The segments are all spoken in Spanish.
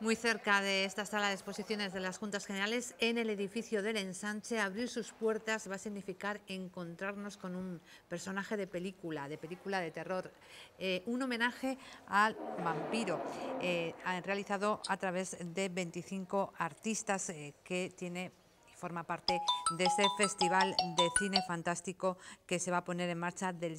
Muy cerca de esta sala de exposiciones de las Juntas Generales, en el edificio del Ensanche, abrir sus puertas va a significar encontrarnos con un personaje de película, de película de terror, eh, un homenaje al vampiro, eh, realizado a través de 25 artistas eh, que tiene forma parte de este Festival de Cine Fantástico que se va a poner en marcha del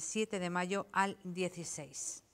7 de mayo al 16.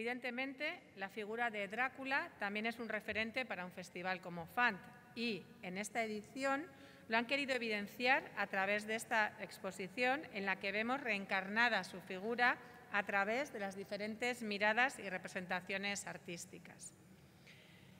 Evidentemente, la figura de Drácula también es un referente para un festival como FANT y en esta edición lo han querido evidenciar a través de esta exposición en la que vemos reencarnada su figura a través de las diferentes miradas y representaciones artísticas.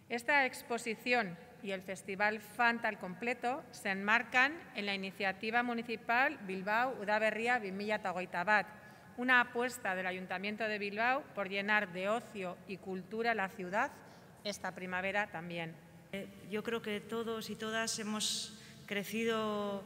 Esta exposición y el Festival FANT al completo se enmarcan en la iniciativa municipal Bilbao Udaberria 2008 una apuesta del Ayuntamiento de Bilbao por llenar de ocio y cultura la ciudad esta primavera también. Eh, yo creo que todos y todas hemos crecido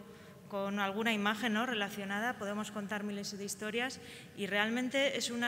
con alguna imagen ¿no? relacionada, podemos contar miles de historias y realmente es un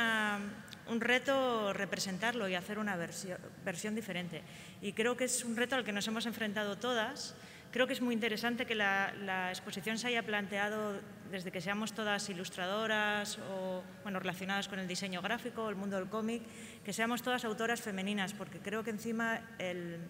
reto representarlo y hacer una versión diferente. Y creo que es un reto al que nos hemos enfrentado todas Creo que es muy interesante que la, exposición se haya planteado desde que seamos todas ilustradoras o bueno, relacionadas con el diseño gráfico el mundo del cómic, que seamos todas autoras femeninas, porque creo que encima el,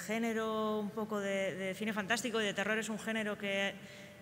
género un poco de, cine fantástico y de terror es un género que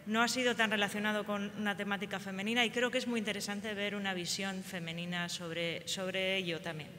no ha sido tan relacionado con una temática femenina y creo que es muy interesante ver una visión femenina sobre, sobre ello también.